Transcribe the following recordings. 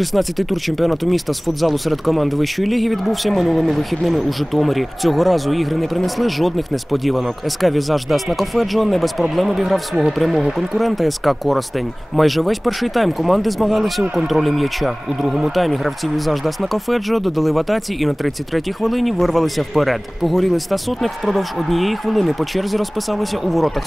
16-й тур чемпіонату міста з футзалу серед команд вищої ліги відбувся минулими вихідними у Житомирі. Цього разу ігри не принесли жодних несподіванок. СК Візаж Дасна Кофеджо не без проблем обіграв свого прямого конкурента СК Коростень. Майже весь перший тайм команди змагалися у контролі м'яча. У другому таймі гравці Візаж Дасна Кофеджо додали в атаці і на 33-й хвилині вирвалися вперед. Погорілий та сотник впродовж однієї хвилини по черзі розписалися у воротах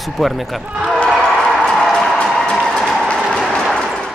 суперника.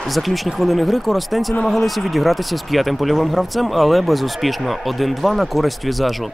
Заключні хвилини гри коростенці намагалися відігратися з п'ятим польовим гравцем, але безуспішно. 1-2 на користь візажу.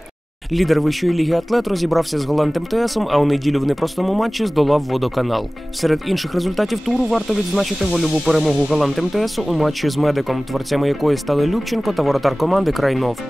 Лідер вищої ліги атлет розібрався з Галантом МТСом, а у неділю в непростому матчі здолав водоканал. Серед інших результатів туру варто відзначити вольову перемогу Галант МТСу у матчі з медиком, творцями якої стали Любченко та воротар команди Крайнов.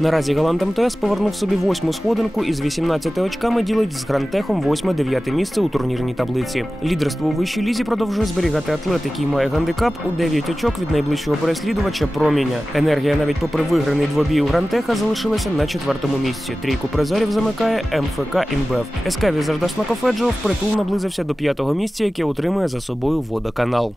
Наразі Галант МТС повернув собі восьму сходинку і з 18 очками ділить з грантехом восьме-дев'яте місце у турнірній таблиці. Лідерство у вищій лізі продовжує зберігати атлет, який має гандикап у 9 очок від найближчого переслідувача проміня. Енергія, навіть попри виграний двобій у грантеха, залишилася на четвертому місці. Трійку призерів замикає МФК InBev. СК Візаж Дасна впритул наблизився до п'ятого місця, яке утримує за собою водоканал.